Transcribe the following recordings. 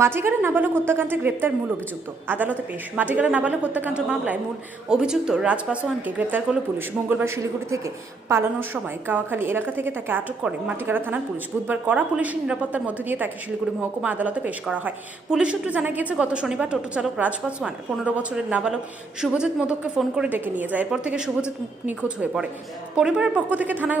মাটিগাড়া নাবালক হত্যাকাণ্ডে গ্রেপ্তার মূল অভিযুক্ত। আদালতে পেশ। মাটিগাড়া নাবালক হত্যাকাণ্ড মামলায় মূল অভিযুক্ত রাজ পাসোয়ানকে গ্রেপ্তার করল পুলিশ। মঙ্গলবার শিলিগুড়ি থেকে পালানোর সময় কাওয়াখালী এলাকা থেকে তাকে আটক করে মাটিগাড়া থানার পুলিশ। বুধবার কড়া পুলিশের নিরাপত্তার মধ্যে দিয়ে তাকে শিলিগুড়ি মহকুমা আদালতে পেশ করা হয়। পুলিশ সূত্রে জানা গিয়েছে, গত শনিবার টোটো চালক রাজ পাসওয়ান পনেরো বছরের নাবালক শুভজিৎ মোদককে ফোন করে ডেকে নিয়ে যায়। এরপর থেকে শুভজিৎ নিখোঁজ হয়ে পড়ে। পরিবারের পক্ষ থেকে থানায়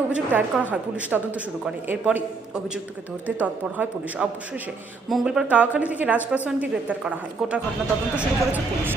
অভিযোগ দায়ের করা হয়। পুলিশ তদন্ত শুরু করে। এরপরই অভিযুক্তকে ধরতে তৎপর হয় পুলিশ। অবশেষে মঙ্গলবার কাওয়াখালী কোতোয়ালি থেকে রাজ পাসওয়ানকে গ্রেপ্তার করা হয়। গোটা ঘটনা তদন্ত শুরু করেছে পুলিশ।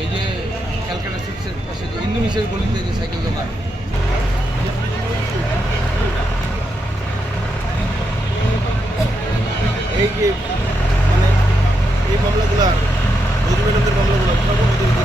এই যে ক্যালকাটা সিক্সের পাশে যে ইন্দোনেশিয়ার গলিতে যে সাইকেল দোকান। এই যে মানে এই মামলাগুলো রোজমেন্টের মামলাগুলো যদি